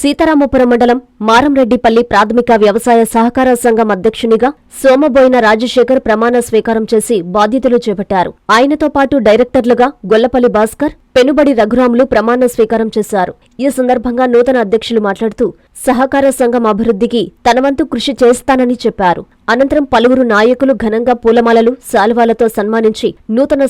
సీతారామపురం మండలం మారంరెడ్డిపల్లి ప్రాథమిక వ్యవసాయ సహకార సంఘం అధ్యక్షునిగా సోమబోయిన రాజశేఖర్ ప్రమాణ స్వీకారం చేసి బాధ్యతలు చేపట్టారు. ఆయనతో పాటు డైరెక్టర్లుగా గొల్లపల్లి భాస్కర్ పెనుబడి రఘురాములు ప్రమాణ స్వీకారం చేశారు. ఈ సందర్భంగా నూతన అధ్యక్షులు మాట్లాడుతూ సహకార సంఘం అభివృద్ధికి తనవంతు కృషి చేస్తానని చెప్పారు. అనంతరం పలువురు నాయకులు ఘనంగా పూలమాలలు శాలువాలతో సన్మానించి నూతన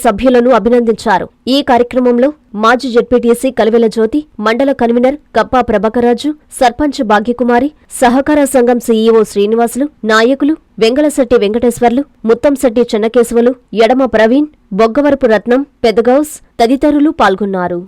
సభ్యులను అభినందించారు. ఈ కార్యక్రమంలో మాజీ జెడ్పీటీసీ కలివెల జ్యోతి మండల కన్వీనర్ కప్పా ప్రభాకరాజు సర్పంచ్ భాగ్యకుమారి సహకార సంఘం సీఈఓ శ్రీనివాసులు నాయకులు వెంగళశెట్టి వెంకటేశ్వర్లు ముత్తంశెట్టి చెన్నకేశవులు ఎడమ ప్రవీణ్ బొగ్గవరపు రత్నం పెదగౌస్ తదితరులు పాల్గొన్నారు.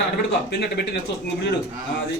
అటు పెట్టుకో పిన్ అటు పెట్టి అది.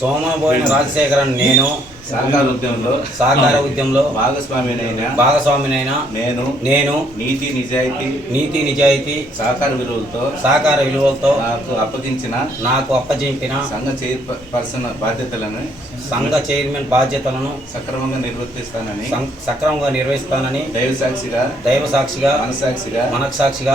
సోమబోయిన రాజశేఖరన్ నేను. సహకార ఉద్యమంలో. సహకార ఉద్యమంలో భాగస్వామినైన. భాగస్వామినైన. నేను. నేను. నీతి నిజాయితీ. నీతి నిజాయితీ. సహకార విలువలతో. సహకార విలువలతో. నాకు అప్పగించిన. నాకు అప్పచెప్పిన సంఘ చైర్పర్సన్ బాధ్యతలను. సంఘ చైర్మన్ బాధ్యతలను. సక్రమంగా నిర్వర్తిస్తానని. సక్రమంగా నిర్వహిస్తానని. దైవ సాక్షిగా. దైవ సాక్షిగా. మనసాక్షిగా మనసాక్షిగా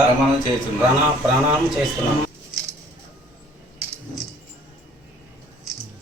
ప్రమాణం చేస్తున్నాను. ప్రాణ ప్రాణానం చేస్తున్నాను.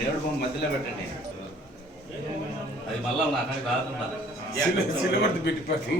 దేవుడు బొమ్మ మధ్యలో పెట్టండి అది మళ్ళా నా కాడికి రాదు పెట్టి పట్టి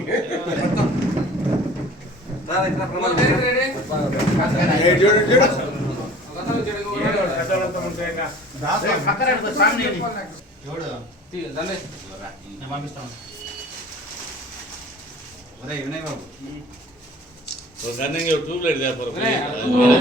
ట్యూబ్ లైట్ వ్యాపారం ఒరే,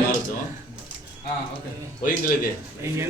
మారుతాం ఓకే పోయింది లేదే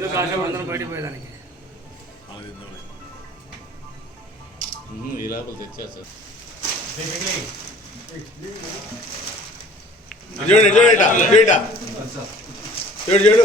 కాసేపు అందరం బయటికి పోయేదానికి? ఈ లోపల చూడండి ఇట, చూడు ఇట. చూడు చూడు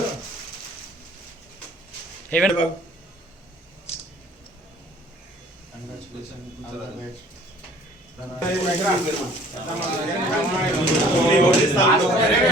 బాబు.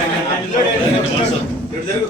చూడు జరుగు.